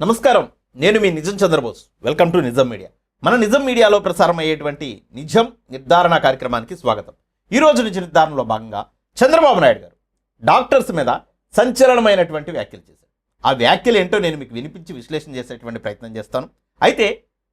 నమస్కారం. నేను మీ Nijam Chandrabose. Welcome to Nijam media మన నిజం మీడియాలో ప్రసారం అయ్యేటువంటి నిజం నిర్ధారణ కార్యక్రమానికి స్వాగతం. ఈ రోజు నుంచి నిర్ధారణలో భాగంగా చంద్రబాబు నాయుడు గారు డాక్టర్స్ మీద సంచలనమైనటువంటి వ్యాఖ్యలు చేశారు. ఆ వ్యాఖ్యలు ఏంటో నేను మీకు వినిపించి విశ్లేషణ చేసేటువంటి ప్రయత్నం చేస్తాను. అయితే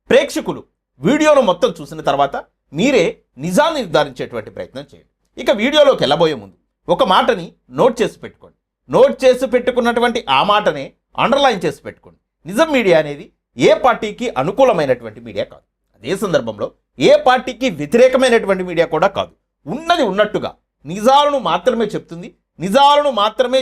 ప్రేక్షకులు వీడియోను మొత్తం చూసిన తర్వాత మీరే నిజాన్ని నిర్ధారించేటువంటి ప్రయత్నం చేయండి. ఇక వీడియోలోకి వెళ్ళబోయే ముందు ఒక మాటని నోట్ చేసి పెట్టుకోండి. నోట్ చేసి పెట్టుకున్నటువంటి ఆ మాటనే అండర్లైన్ చేసి పెట్టుకోండి. నిజం మీడియా అనేది ఏ పార్టీకి అనుకూలమైనటువంటి మీడియా కాదు. అదే సందర్భంలో ఏ పార్టీకి వ్యతిరేకమైనటువంటి మీడియా కూడా కాదు. ఉన్నది ఉన్నట్టుగా నిజాలను మాత్రమే చెప్తుంది నిజాలను మాత్రమే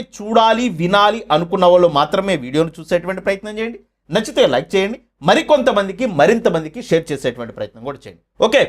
చూడాలి వినాలి అనుకున్న వాళ్ళు మాత్రమే వీడియోను చూసేటువంటి ప్రయత్నం చేయండి. నచ్చితే లైక్ చేయండి మరికొంతమందికి మరింత మందికి షేర్ చేసేటువంటి ప్రయత్నం కూడా చేయండి. ఓకే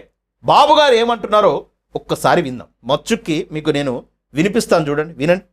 బాబు గారు ఏమంటున్నారో ఒక్కసారి విందాం. మచ్చుక్కి మీకు నేను వినిపిస్తాను చూడండి. వినండి.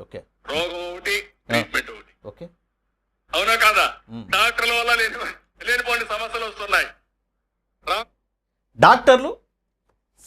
ఓకే. రోగం ఒకటి ట్రీట్మెంట్ ఓకే. అవునా కాదా. డాక్టర్ల వల్ల లేని లేనిపోని సమస్యలు వస్తున్నాయి. రా- డాక్టర్లు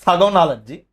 సగం నాలెడ్జి.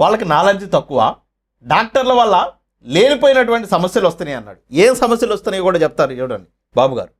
వాళ్ళకి నాలెడ్జి తక్కువ. డాక్టర్ల వల్ల లేనిపోయినటువంటి సమస్యలు వస్తున్నాయి అన్నాడు. ఏం సమస్యలు వస్తున్నాయో కూడా చెప్తారు చూడండి బాబు గారు.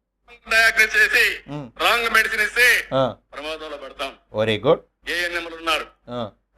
చేసి రాంగ్ మెడిసిన్ ఇస్తే ప్రమాదంలో పడతాం. Very good. ఏఎన్ఎంలు ఉన్నారు.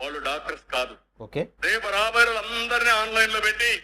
వాళ్ళు డాక్టర్స్ కాదు. ఓకే. రేపు రాబోయే అందరినీ ఆన్లైన్లో పెట్టి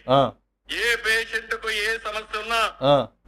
ఏ పేషెంట్కు ఏ సమస్య ఉన్నా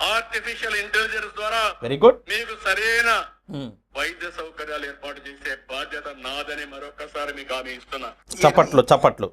ఆర్టిఫిషియల్ ఇంటెలిజెన్స్ ద్వారా వెరీ గుడ్ మీకు సరైన ఉమ్, వైద్య సౌకర్యాలు ఏర్పాటు చేసే బాధ్యత నాదని మరొకసారి మీకు హామీ ఇస్తున్నా. చప్పట్లు చప్పట్లు.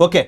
ఓకే.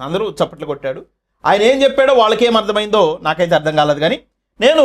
అందరూ చప్పట్లు కొట్టాడు. ఆయన ఏం చెప్పాడో వాళ్ళకేం అర్థమైందో నాకైతే అర్థం కాలేదు కానీ నేను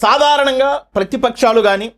సాధారణంగా ప్రతిపక్షాలు కానీ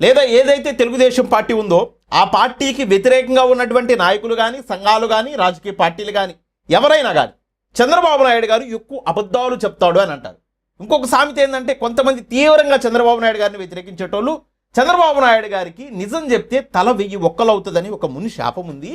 లేదా ఏదైతే తెలుగుదేశం పార్టీ ఉందో ఆ పార్టీకి వ్యతిరేకంగా ఉన్నటువంటి నాయకులు కానీ సంఘాలు కానీ రాజకీయ పార్టీలు కానీ ఎవరైనా కానీ చంద్రబాబు నాయుడు గారు ఎక్కువ అబద్ధాలు చెప్తాడు అని అంటారు. ఇంకొక సామెత ఏంటంటే కొంతమంది తీవ్రంగా చంద్రబాబు నాయుడు గారిని వ్యతిరేకించేటోళ్ళు చంద్రబాబు నాయుడు గారికి నిజం చెప్తే తల వెయ్యి ఒక్కలవుతుందని ఒక ముని శాపం ఉంది.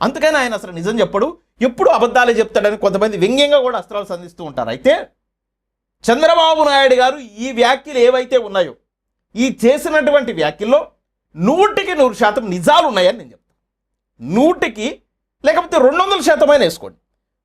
అందుకని ఆయన అసలు నిజం చెప్పడు. ఎప్పుడు అబద్ధాలే చెప్తాడని కొంతమంది వ్యంగ్యంగా కూడా అస్త్రాలు సంధిస్తూ ఉంటారు. అయితే చంద్రబాబు నాయుడు గారు ఈ వ్యాఖ్యలు ఏవైతే ఉన్నాయో ఈ చేసినటువంటి వ్యాఖ్యల్లో నూటికి నూరు శాతం నిజాలు ఉన్నాయని నేను చెప్తాను. నూటికి లేకపోతే రెండు వందల శాతమైన వేసుకోండి.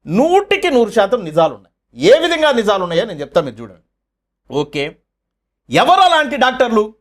నూటికి నూరు శాతం నిజాలు ఉన్నాయి ఏ విధంగా నిజాలు ఉన్నాయో నేను చెప్తాను మీరు చూడండి. ఓకే. ఎవరు అలాంటి డాక్టర్లు?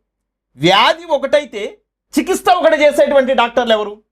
వ్యాధి ఒకటైతే చికిత్స ఒకటి చేసేటువంటి డాక్టర్లు ఎవరు?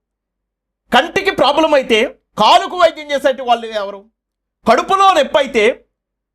కంటికి ప్రాబ్లం అయితే కాలుకు వైద్యం చేసేటి వాళ్ళు ఎవరు? కడుపులో నొప్పి అయితే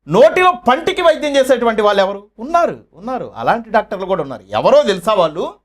నోటిలో పంటికి వైద్యం చేసేటువంటి వాళ్ళు ఎవరు? ఉన్నారు ఉన్నారు. అలాంటి డాక్టర్లు కూడా ఉన్నారు. ఎవరో తెలుసా వాళ్ళు?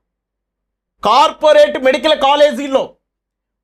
కార్పొరేట్ మెడికల్ కాలేజీల్లో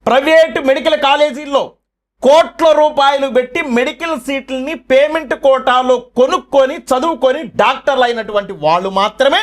ప్రైవేట్ మెడికల్ కాలేజీల్లో కోట్ల రూపాయలు పెట్టి మెడికల్ సీట్లని పేమెంట్ కోటాలో కొనుక్కొని చదువుకొని డాక్టర్లు అయినటువంటి వాళ్ళు మాత్రమే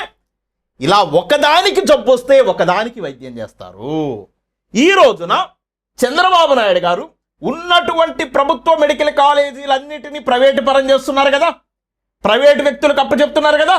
ఇలా ఒకదానికి జబ్బు వస్తే ఒకదానికి వైద్యం చేస్తారు. ఈ రోజున చంద్రబాబు నాయుడు గారు ఉన్నటువంటి ప్రభుత్వ మెడికల్ కాలేజీలన్నిటినీ ప్రైవేటు పరం చేస్తున్నారు కదా. ప్రైవేటు వ్యక్తులకు అప్పచెప్తున్నారు కదా.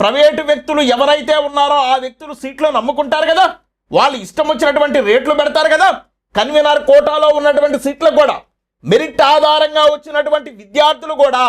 ప్రైవేటు వ్యక్తులు ఎవరైతే ఉన్నారో ఆ వ్యక్తులు సీట్లో నమ్ముకుంటారు కదా. వాళ్ళు ఇష్టం వచ్చినటువంటి రేట్లు పెడతారు కదా. కన్వీనర్ కోటాలో ఉన్నటువంటి సీట్లకు కూడా మెరిట్ ఆధారంగా వచ్చినటువంటి విద్యార్థులు కూడా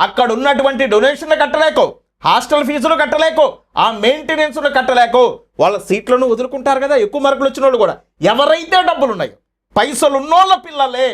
అక్కడ ఉన్నటువంటి డొనేషన్లు కట్టలేకో హాస్టల్ ఫీజులు కట్టలేకో ఆ మెయింటెనెన్స్ను కట్టలేకో. వాళ్ళ సీట్లను వదులుకుంటారు కదా ఎక్కువ మార్కులు వచ్చిన వాళ్ళు కూడా. ఎవరైతే డబ్బులు ఉన్నాయో పైసలు ఉన్నోళ్ళ పిల్లలే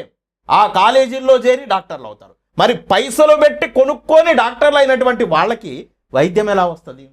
ఆ కాలేజీల్లో చేరి డాక్టర్లు అవుతారు. మరి పైసలు పెట్టి కొనుక్కొని డాక్టర్లు అయినటువంటి వాళ్ళకి వైద్యం ఎలా వస్తుంది?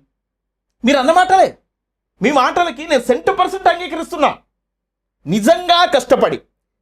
మీరు అన్న మాటలే. మీ మాటలకి నేను సెంటు పర్సెంట్ అంగీకరిస్తున్నా. నిజంగా కష్టపడి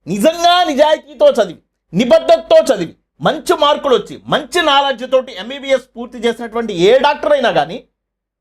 నిజంగా నిజాయితీతో చదివి నిబద్ధతతో చదివి మంచి మార్కులు వచ్చి మంచి నాలెడ్జ్తోటి ఎంబీబీఎస్ పూర్తి చేసినటువంటి ఏ డాక్టర్ అయినా కానీ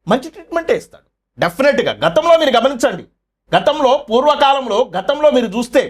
మంచి ట్రీట్మెంటే ఇస్తాడు. డెఫినెట్గా గతంలో మీరు గమనించండి. గతంలో పూర్వకాలంలో గతంలో మీరు చూస్తే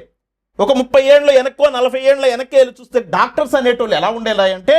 ఒక ముప్పై ఏళ్ళ వెనక్కో నలభై ఏళ్ళ వెనక్కి వెళ్ళి చూస్తే డాక్టర్స్ అనేటోళ్ళు ఎలా ఉండేలా అంటే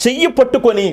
చెయ్యి పట్టుకొని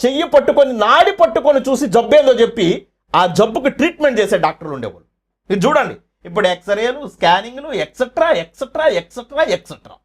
చెయ్యి పట్టుకొని నాడి పట్టుకొని చూసి జబ్బేందో చెప్పి ఆ జబ్బుకి ట్రీట్మెంట్ చేసే డాక్టర్లు ఉండేవాళ్ళు. మీరు చూడండి. ఇప్పుడు ఎక్స్రేలు స్కానింగ్లు ఎక్సెట్రా ఎక్సెట్రా ఎక్సెట్రా ఎక్సెట్రా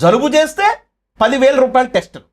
జలుబు చేస్తే పదివేల రూపాయల టెస్టులు.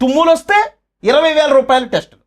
తుమ్ములు వస్తే ఇరవై వేల రూపాయల టెస్టులు.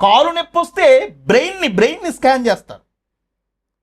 కాలు నొప్పి వస్తే బ్రెయిన్ని బ్రెయిన్ని స్కాన్ చేస్తారు.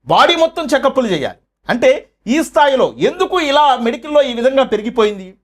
బాడీ మొత్తం చెకప్లు చేయాలి. అంటే ఈ స్థాయిలో ఎందుకు ఇలా మెడికల్లో ఈ విధంగా పెరిగిపోయింది?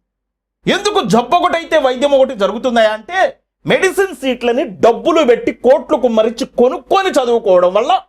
ఎందుకు జబ్బు ఒకటైతే వైద్యం ఒకటి జరుగుతుందా అంటే మెడిసిన్ సీట్లని డబ్బులు పెట్టి కోట్లు కుమ్మరించి కొనుక్కొని చదువుకోవడం వల్ల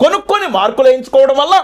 కొనుక్కొని మార్కులు వేయించుకోవడం వల్ల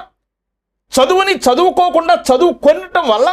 చదువుని చదువుకోకుండా చదువు కొనటం వల్ల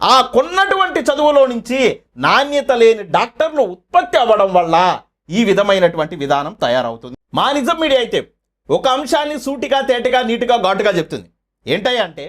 ఆ కొన్నటువంటి చదువులో నుంచి నాణ్యత లేని డాక్టర్లు ఉత్పత్తి అవ్వడం వల్ల ఈ విధమైనటువంటి విధానం తయారవుతుంది. మా నిజం మీడియా అయితే ఒక అంశాన్ని సూటిగా తేటగా నీటుగా ఘాటుగా చెప్తుంది. ఏంటంటే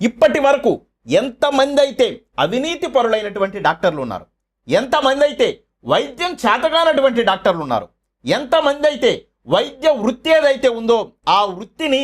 ఇప్పటి వరకు ఎంతమంది అయితే అవినీతి పరులైనటువంటి డాక్టర్లు ఉన్నారు ఎంతమంది అయితే వైద్యం చేతగానటువంటి డాక్టర్లు ఉన్నారు ఎంతమంది అయితే వైద్య వృత్తి ఏదైతే ఉందో ఆ వృత్తిని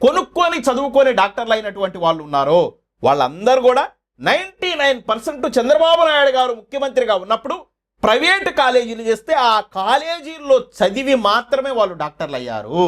కొనుక్కొని చదువుకొని డాక్టర్లు అయినటువంటి వాళ్ళు ఉన్నారో వాళ్ళందరూ కూడా ninety nine percent Chandrababu Naidu garu ముఖ్యమంత్రిగా ఉన్నప్పుడు ప్రైవేట్ కాలేజీలు చేస్తే ఆ కాలేజీల్లో చదివి మాత్రమే వాళ్ళు డాక్టర్లు అయ్యారు.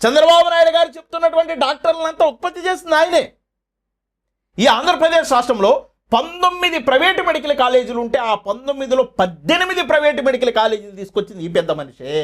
చంద్రబాబు నాయుడు గారు చెప్తున్నటువంటి డాక్టర్లంతా ఉత్పత్తి చేసింది ఆయనే. ఈ ఆంధ్రప్రదేశ్ రాష్ట్రంలో పంతొమ్మిది ప్రైవేటు మెడికల్ కాలేజీలు ఉంటే ఆ పంతొమ్మిదిలో పద్దెనిమిది ప్రైవేటు మెడికల్ కాలేజీలు తీసుకొచ్చింది ఈ పెద్ద మనిషే.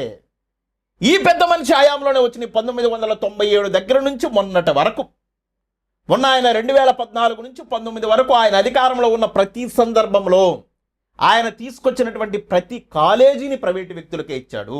ఈ పెద్ద మనిషి హయాంలోనే వచ్చిన పంతొమ్మిది వందల తొంభై ఏడు దగ్గర నుంచి మొన్నటి వరకు మొన్న ఆయన రెండు వేల పద్నాలుగు నుంచి పంతొమ్మిది వరకు ఆయన అధికారంలో ఉన్న ప్రతి సందర్భంలో ఆయన తీసుకొచ్చినటువంటి ప్రతి కాలేజీని ప్రైవేటు వ్యక్తులకే ఇచ్చాడు.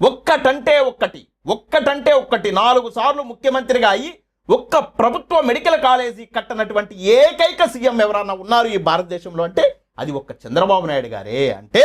ఒక్కటంటే ఒక్కటి ఒక్కటంటే ఒక్కటి నాలుగు సార్లు ముఖ్యమంత్రిగా అయ్యి ఒక్క ప్రభుత్వ మెడికల్ కాలేజీ కట్టనటువంటి ఏకైక సీఎం ఎవరన్నా ఉన్నారు ఈ భారతదేశంలో అంటే అది ఒక్క చంద్రబాబు నాయుడు గారే. అంటే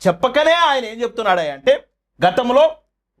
చెప్పకనే ఆయన ఏం చెప్తున్నాడే అంటే గతంలో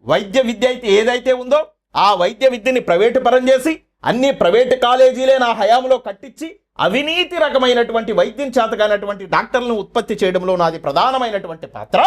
వైద్య విద్య అయితే ఏదైతే ఉందో ఆ వైద్య విద్యని ప్రైవేటు పరం చేసి అన్ని ప్రైవేటు కాలేజీలే నా హయాంలో కట్టించి అవినీతి రకమైనటువంటి వైద్యం చేతగానటువంటి డాక్టర్లను ఉత్పత్తి చేయడంలో నాది ప్రధానమైనటువంటి పాత్ర.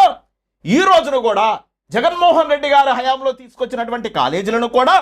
ఈ రోజున కూడా జగన్మోహన్ రెడ్డి గారి హయాంలో తీసుకొచ్చినటువంటి కాలేజీలను కూడా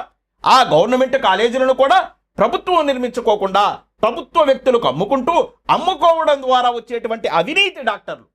ఆ గవర్నమెంట్ కాలేజీలను కూడా ప్రభుత్వం నిర్మించుకోకుండా ప్రభుత్వ వ్యక్తులకు అమ్ముకుంటూ అమ్ముకోవడం ద్వారా వచ్చేటువంటి అవినీతి డాక్టర్లు.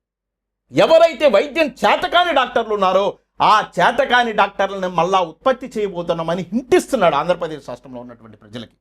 ఎవరైతే వైద్యం చేతకాని డాక్టర్లు ఉన్నారో ఆ చేతకాని డాక్టర్లను మళ్ళా ఉత్పత్తి చేయబోతున్నామని హింటిస్తున్నాడు ఆంధ్రప్రదేశ్ రాష్ట్రంలో ఉన్నటువంటి ప్రజలకి.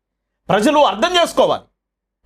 ప్రజలు అర్థం చేసుకోవాలి.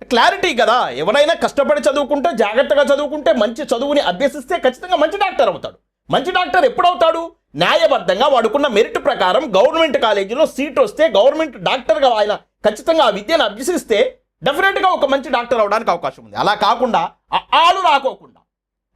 క్లారిటీ కదా. ఎవరైనా కష్టపడి చదువుకుంటే జాగ్రత్తగా చదువుకుంటే మంచి చదువుని అభ్యసిస్తే ఖచ్చితంగా మంచి డాక్టర్ అవుతాడు. మంచి డాక్టర్ ఎప్పుడవుతాడు? న్యాయబద్ధంగా వాడుకున్న మెరిట్ ప్రకారం గవర్నమెంట్ కాలేజీలో సీట్ వస్తే గవర్నమెంట్ డాక్టర్గా ఆయన ఖచ్చితంగా ఆ విద్యను అభ్యసిస్తే డెఫినెట్గా ఒక మంచి డాక్టర్ అవడానికి అవకాశం ఉంది. అలా కాకుండా ఆ ఆలు రాకోకుండా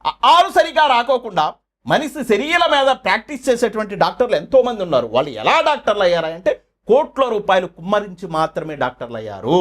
ఆ ఆలు సరిగా రాకోకుండా మనిషి శరీర మీద ప్రాక్టీస్ చేసేటువంటి డాక్టర్లు ఎంతోమంది ఉన్నారు. వాళ్ళు ఎలా డాక్టర్లు అయ్యారా అంటే కోట్ల రూపాయలు కుమ్మరించి మాత్రమే డాక్టర్లు అయ్యారు.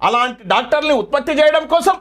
అలాంటి డాక్టర్ని ఉత్పత్తి చేయడం కోసం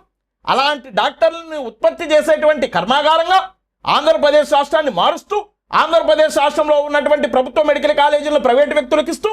అలాంటి డాక్టర్లని ఉత్పత్తి చేసేటువంటి కర్మాగారంగా ఆంధ్రప్రదేశ్ రాష్ట్రాన్ని మారుస్తూ ఆంధ్రప్రదేశ్ రాష్ట్రంలో ఉన్నటువంటి ప్రభుత్వ మెడికల్ కాలేజీలను ప్రైవేటు వ్యక్తులకు ఇస్తూ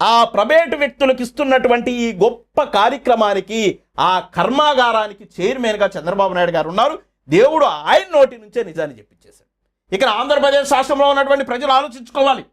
ఆ ప్రైవేటు వ్యక్తులకు ఇస్తున్నటువంటి ఈ గొప్ప కార్యక్రమానికి ఆ కర్మాగారానికి చైర్మన్గా చంద్రబాబు నాయుడు గారు ఉన్నారు. దేవుడు ఆయన నోటి నుంచే నిజాన్ని చెప్పించేశాడు ఇక్కడ ఆంధ్రప్రదేశ్ రాష్ట్రంలో ఉన్నటువంటి ప్రజలు ఆలోచించుకోవాలి.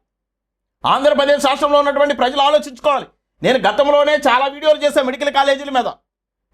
ఆంధ్రప్రదేశ్ రాష్ట్రంలో ఉన్నటువంటి ప్రజలు ఆలోచించుకోవాలి. నేను గతంలోనే చాలా వీడియోలు చేశాను మెడికల్ కాలేజీల మీద.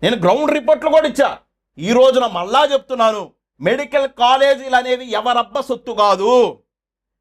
నేను గ్రౌండ్ రిపోర్ట్లు కూడా ఇచ్చా. ఈ రోజున మళ్ళా చెప్తున్నాను మెడికల్ కాలేజీలు అనేవి ఎవరబ్బ సొత్తు కాదు.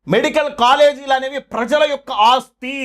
మెడికల్ కాలేజీలు అనేవి ప్రజల యొక్క ఆస్తి.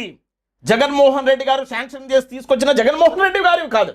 జగన్మోహన్ రెడ్డి గారు శాంక్షన్ చేసి తీసుకొచ్చిన జగన్మోహన్ రెడ్డి గారు కాదు.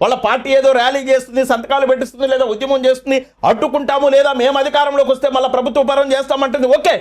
వాళ్ళ పార్టీ ఏదో ర్యాలీ చేస్తుంది సంతకాలు పెట్టిస్తుంది లేదా ఉద్యమం చేస్తుంది అడ్డుకుంటాము లేదా మేము అధికారంలోకి వస్తే మళ్ళీ ప్రభుత్వ పరం చేస్తామంటుంది. ఓకే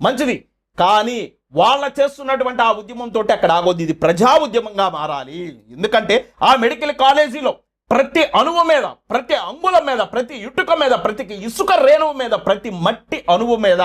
మంచిది. కానీ వాళ్ళ చేస్తున్నటువంటి ఆ ఉద్యమంతో అక్కడ ఆగొద్ది. ఇది ప్రజా ఉద్యమంగా మారాలి. ఎందుకంటే ఆ మెడికల్ కాలేజీలో ప్రతి అణువు మీద ప్రతి అంగుళం మీద ప్రతి ఇటుక మీద ప్రతి ఇసుక రేణువు మీద ప్రతి మట్టి అణువు మీద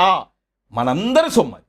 మనందరి సొమ్మది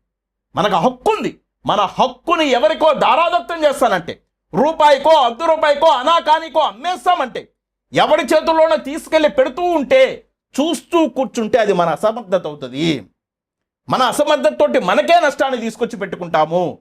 మనకు హక్కు ఉంది మన హక్కుని ఎవరికో దారాదత్తం చేస్తానంటే రూపాయికో అర్ధ రూపాయికో అనాకానికో అమ్మేస్తామంటే ఎవరి చేతుల్లోనో తీసుకెళ్ళి పెడుతూ ఉంటే చూస్తూ కూర్చుంటే అది మన అసమర్థత అవుతుంది. మన అసమర్థతతోటి మనకే నష్టాన్ని తీసుకొచ్చి పెట్టుకుంటాము.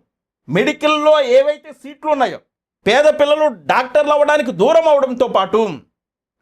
మెడికల్లో ఏవైతే సీట్లు ఉన్నాయో పేద పిల్లలు డాక్టర్లు అవ్వడానికి దూరం అవడంతో పాటు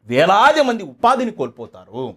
వేలాది మంది ఉపాధిని కోల్పోతారు.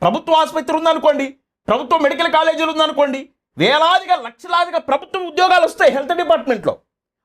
ప్రభుత్వ ఆసుపత్రి ఉందనుకోండి ప్రభుత్వ మెడికల్ కాలేజీలు ఉందనుకోండి వేలాదిగా లక్షలాదిగా ప్రభుత్వ ఉద్యోగాలు వస్తాయి హెల్త్ డిపార్ట్మెంట్లో.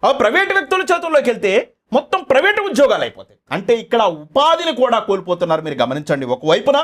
ఆ ప్రైవేటు వ్యక్తుల చేతుల్లోకి వెళ్తే మొత్తం ప్రైవేటు ఉద్యోగాలు అయిపోతాయి. అంటే ఇక్కడ ఉపాధిని కూడా కోల్పోతున్నారు. మీరు గమనించండి. ఒకవైపున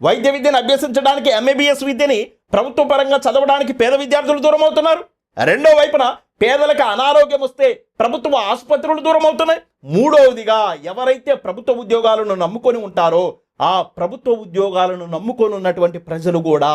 వైద్య విద్యను అభ్యసించడానికి ఎంఏబిఎస్ విద్యని ప్రభుత్వ పరంగా చదవడానికి పేద విద్యార్థులు దూరం అవుతున్నారు రెండో వైపున పేదలకు అనారోగ్యం వస్తే ప్రభుత్వ ఆసుపత్రులు దూరం అవుతున్నాయి మూడవదిగా ఎవరైతే ప్రభుత్వ ఉద్యోగాలను నమ్ముకొని ఉంటారో ఆ ప్రభుత్వ ఉద్యోగాలను నమ్ముకొని ఉన్నటువంటి ప్రజలు కూడా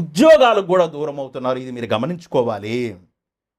ఉద్యోగాలకు కూడా దూరం అవుతున్నారు ఇది మీరు గమనించుకోవాలి.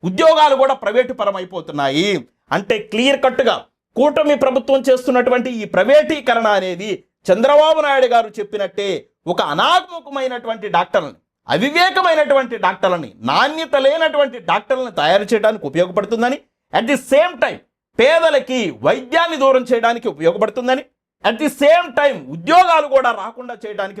ఉద్యోగాలు కూడా ప్రైవేటు పరం అయిపోతున్నాయి అంటే క్లియర్ కట్గా కూటమి ప్రభుత్వం చేస్తున్నటువంటి ఈ ప్రైవేటీకరణ అనేది చంద్రబాబు నాయుడు గారు చెప్పినట్టే ఒక అనాత్మకమైనటువంటి డాక్టర్లని అవివేకమైనటువంటి డాక్టర్లని నాణ్యత లేనటువంటి డాక్టర్లను తయారు చేయడానికి ఉపయోగపడుతుందని అట్ ది సేమ్ టైం పేదలకి వైద్యాన్ని దూరం చేయడానికి ఉపయోగపడుతుందని అట్ ది సేమ్ టైం ఉద్యోగాలు కూడా రాకుండా చేయడానికి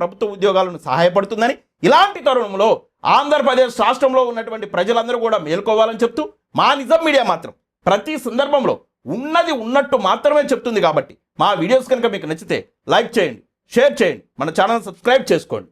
ప్రభుత్వ ఉద్యోగాలను సహాయపడుతుందని ఇలాంటి తరుణంలో ఆంధ్రప్రదేశ్ రాష్ట్రంలో ఉన్నటువంటి ప్రజలందరూ కూడా మేల్కోవాలని చెప్తూ మా నిజం మీడియా మాత్రం ప్రతి సందర్భంలో ఉన్నది ఉన్నట్టు మాత్రమే చెప్తుంది కాబట్టి మా వీడియోస్ కనుక మీకు నచ్చితే లైక్ చేయండి షేర్ చేయండి మన ఛానల్ సబ్స్క్రైబ్ చేసుకోండి.